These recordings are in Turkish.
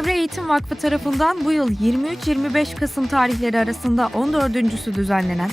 Çevre Eğitim Vakfı tarafından bu yıl 23-25 Kasım tarihleri arasında 14.sü düzenlenen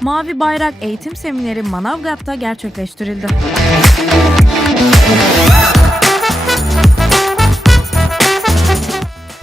Mavi Bayrak Eğitim Semineri Manavgat'ta gerçekleştirildi.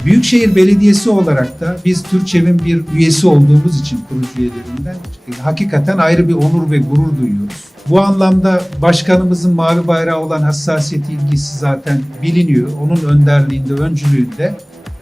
Büyükşehir Belediyesi olarak da biz Türkçev'in bir üyesi olduğumuz için kurucu üyelerinden hakikaten ayrı bir onur ve gurur duyuyoruz. Bu anlamda başkanımızın mavi bayrağı olan hassasiyeti ilgisi zaten biliniyor. Onun önderliğinde, öncülüğünde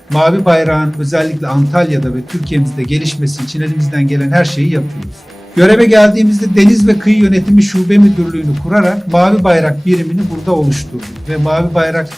mavi bayrağın özellikle Antalya'da ve Türkiye'mizde gelişmesi için elimizden gelen her şeyi yapıyoruz. Göreve geldiğimizde Deniz ve Kıyı Yönetimi Şube Müdürlüğü'nü kurarak Mavi Bayrak birimini burada oluşturduk. Ve Mavi Bayrak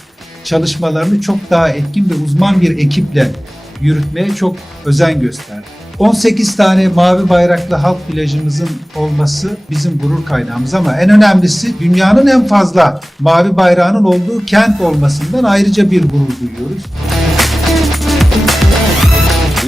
çalışmalarını çok daha etkin ve uzman bir ekiple yürütmeye çok özen gösterdik. 18 tane mavi bayraklı halk plajımızın olması bizim gurur kaynağımız ama en önemlisi dünyanın en fazla mavi bayrağının olduğu kent olmasından ayrıca bir gurur duyuyoruz.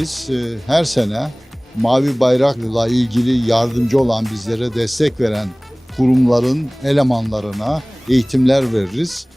Biz e, her sene Mavi Bayrak'la ilgili yardımcı olan bizlere destek veren kurumların elemanlarına eğitimler veririz.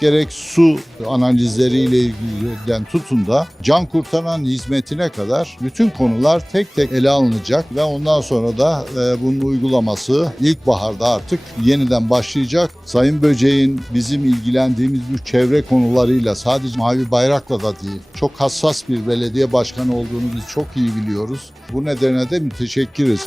Gerek su analizleriyle ilgiliden tutun da can kurtaran hizmetine kadar bütün konular tek tek ele alınacak ve ondan sonra da e, bunun uygulaması ilkbaharda artık yeniden başlayacak. Sayın Böceğin bizim ilgilendiğimiz bu çevre konularıyla sadece Mavi Bayrak'la da değil çok hassas bir belediye başkanı olduğunu biz çok iyi biliyoruz. Bu nedenle de müteşekkiriz.